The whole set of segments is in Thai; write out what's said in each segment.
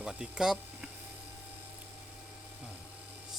สวัสดีครับ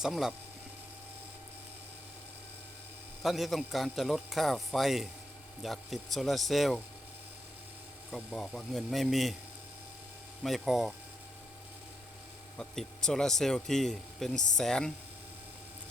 สำหรับ ท่านที่ต้องการจะลดค่าไฟ อยากติดโซลาร์เซลล์ก็บอกว่าเงินไม่มีไม่พอก็ติดโซลาร์เซลล์ที่เป็นแสน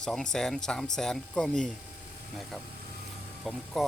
สองแสนสามแสนก็มีนะครับ ผมก็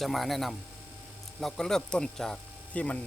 จะมาแนะนำเราก็เริ่มต้นจากที่มัน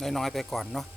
น้อยๆไปก่อนเนาะ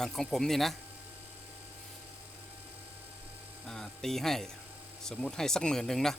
อย่างของผมนี่นะตีให้สมมุติให้สักหมื่นหนึ่งนะ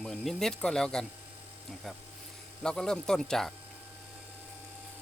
หมื่นนิดๆก็แล้วกันนะครับ เราก็เริ่มต้นจาก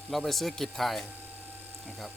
เราไปซื้อกิจทายนะครับ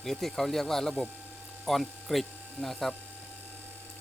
หรือที่เขาเรียกว่าระบบออนกริดนะครับ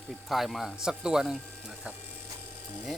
กริดทายมาสักตัวหนึ่งนะครับอย่างนี้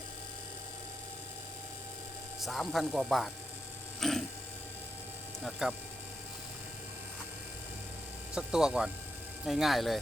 สามพันกว่าบาทนะครับ สักตัวก่อนง่ายๆเลย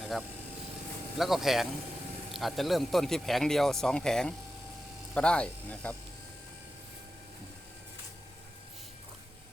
นะครับ แล้วก็แผงอาจจะเริ่มต้นที่แผงเดียวสองแผงก็ได้นะครับ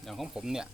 อย่างของผมเนี่ย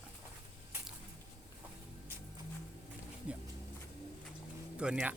เนี่ย ตัวเนี้ย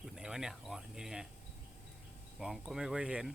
อยู่ไหนวะเนี่ย อ๋อ นี่ไง มองก็ไม่ค่อยเห็น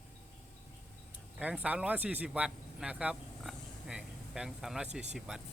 แผง340 วัตต์นะครับ แผง340 วัตต์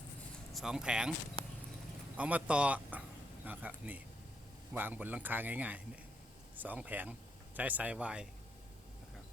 สองแผง เอามาต่อนะครับนี่วางบนหลังคาง่ายๆนี่สองแผงใช้สายวายนะครับ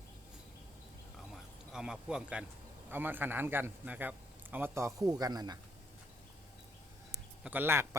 เอามาเอามาพ่วงกัน เอามาขนานกันนะครับ เอามาต่อคู่กันน่ะนะแล้วก็ลากไป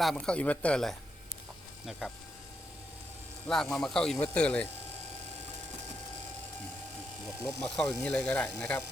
ลากมันเข้าอินเวอร์เตอร์เลยนะครับ ลากมามาเข้าอินเวอร์เตอร์เลย บวกลบมาเข้าอย่างนี้เลยก็ได้นะครับ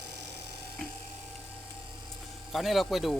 ตอนนี้เราไปดู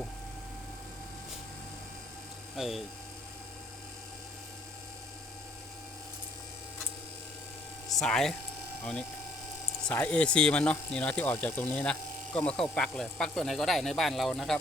ไอสาย เอานี้สาย AC มันเนาะนี่เนาะที่ออกจากตรงนี้นะ ก็มาเข้าปลั๊กเลยปลั๊กตัวไหนก็ได้ในบ้านเรานะครับ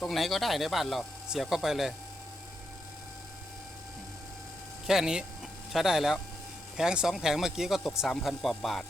ตรงไหนก็ได้ในบ้านเรา เสียบเข้าไปเลย แค่นี้ใช้ได้แล้ว แผงสองแผงเมื่อกี้ก็ตก3,000กว่าบาท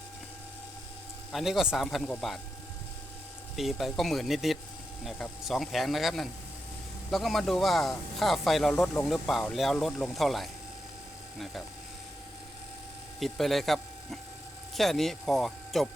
อันนี้ก็3,000กว่าบาท ตีไปก็หมื่นนิดๆนะครับสองแผงนะครับนั่นแล้วก็มาดูว่าค่าไฟเราลดลงหรือเปล่าแล้วลดลงเท่าไหร่นะครับ ติดไปเลยครับ แค่นี้พอจบ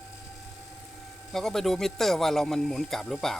แล้วก็ไปดูมิเตอร์ว่าเรามันหมุนกลับหรือเปล่า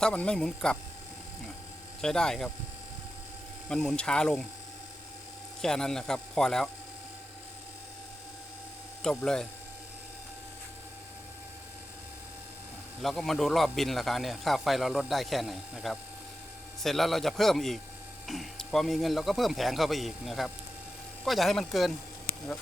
ถ้ามันไม่หมุนกลับใช้ได้ครับ มันหมุนช้าลง แค่นั้นแหละครับ พอแล้ว จบเลยเราก็มาดูรอบบินราคาเนี่ยค่าไฟเราลดได้แค่ไหนนะครับ เสร็จแล้วเราจะเพิ่มอีก พอมีเงินเราก็เพิ่มแผงเข้าไปอีกนะครับ ก็อย่าให้มันเกินนะครับ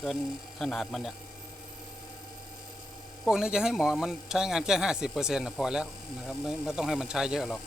เกินขนาดมันเนี่ยพวกนี้จะให้หมอมันใช้งานแค่ห้าสิบเปอร์เซ็นต์พอแล้วนะครับไม่ไม่ต้องให้มันใช้เยอะหรอก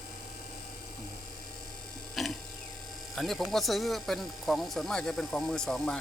อันนี้ผมก็ซื้อเป็นของส่วนมากจะเป็นของมือสองมา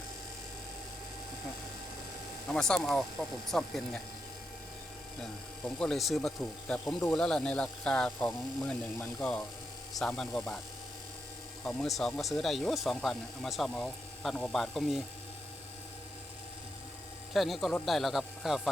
เอามาซ่อมเอาเพราะผมซ่อมเป็นไงผมก็เลยซื้อมาถูก แต่ผมดูแล้วล่ะในราคาของมือหนึ่งมันก็สามพันกว่าบาท ของมือสองก็ซื้อได้อยู่สองพันเอามาซ่อมเอาพันกว่าบาทก็มี แค่นี้ก็ลดได้แล้วครับค่าไฟ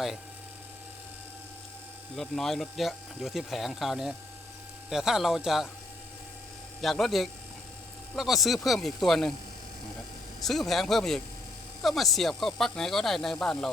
ลดน้อยลดเยอะอยู่ที่แผงคราวนี้ แต่ถ้าเราจะอยากลดอีก แล้วก็ซื้อเพิ่มอีกตัวหนึ่งซื้อแผงเพิ่มอีก ก็มาเสียบเข้าปลั๊กไหนก็ได้ในบ้านเรา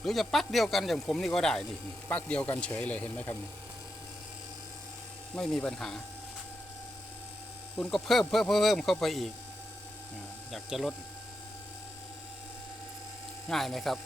หรือจะปลั๊กเดียวกันอย่างผมนี่ก็ได้นี่ปลั๊กเดียวกันเฉยเลยเห็นไหมครับนี่ไม่มีปัญหา คุณก็เพิ่มเพิ่มเพิ่มเข้าไปอีกอ่าอยากจะลด ง่ายไหมครับ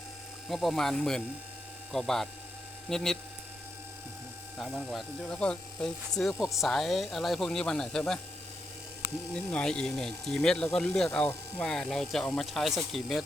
งบประมาณหมื่นกว่าบาทนิดๆ สามพันกว่าแล้วก็ไปซื้อพวกสายอะไรพวกนี้มันน่ะใช่ไหมนิดหน่อยอีกเนี่ยกี่เม็ดแล้วก็เลือกเอาว่าเราจะเอามาใช้สักกี่เม็ด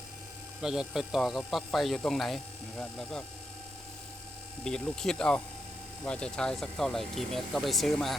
เราจะไปต่อกับปลั๊กไฟอยู่ตรงไหนนะครับแล้วก็ดีดลูกคิดเอา ว่าจะใช้สักเท่าไหร่กี่เม็ดก็ไปซื้อมา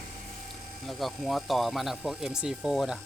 แล้วก็หัวต่อมันนะพวก MC4 นะ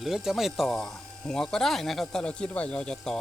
หรือจะไม่ต่อหัวก็ได้นะครับ ถ้าเราคิดว่าเราจะต่อ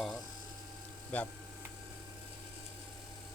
แบบ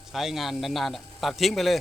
ใช้งานนานๆตัดทิ้งไปเลย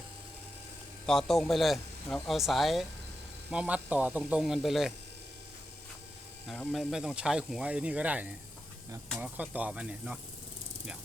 ต่อตรงไปเลยเอาเอาสายมามัดต่อตรงๆกันไปเลยนะครับไม่ไม่ต้องใช้หัวไอ้นี่ก็ได้นะหัวข้อต่อมันเนี่ยเนาะเนี่ย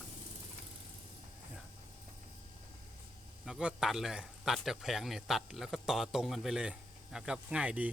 แล้วก็ตัดเลยตัดจากแผงเนี่ยตัดแล้วก็ต่อตรงกันไปเลยนะครับง่ายดี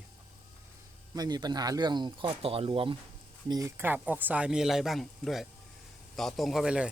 ไม่มีปัญหาเรื่องข้อต่อหลวม มีคราบออกไซด์มีอะไรบ้างด้วย ต่อตรงเข้าไปเลย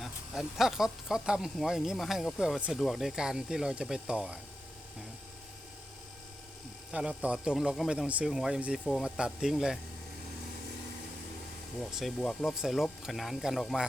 นะอันถ้าเขาเขาทำหัวอย่างนี้มาให้ก็เพื่อสะดวกในการที่เราจะไปต่อนะถ้าเราต่อตรงเราก็ไม่ต้องซื้อหัว MC4 มาตัดทิ้งเลย บวกใส่บวกลบใส่ลบขนานกันออกมา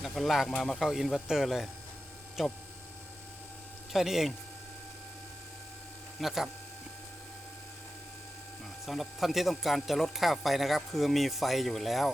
แล้วก็ลากมามาเข้าอินเวอร์เตอร์เลย จบ แค่นี้เองนะครับสำหรับท่านที่ต้องการจะลดค่าไฟนะครับ คือมีไฟอยู่แล้ว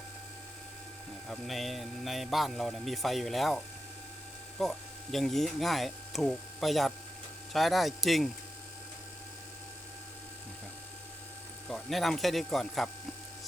นะครับในในบ้านเรานะมีไฟอยู่แล้ว ก็อย่างนี้ง่ายถูกประหยัดใช้ได้จริงนะครับก็แนะนำแค่นี้ก่อนครับ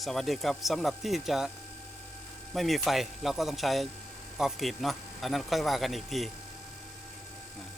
สวัสดีครับสำหรับที่จะไม่มีไฟเราก็ต้องใช้ออฟกริดเนาะอันนั้นค่อยว่ากันอีกทีนะ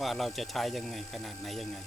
ว่าเราจะใช้ยังไงขนาดไหนยังไง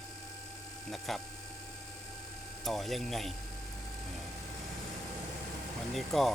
นะครับ ต่อยังไง วันนี้ก็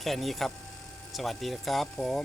แค่นี้ครับ สวัสดีครับผม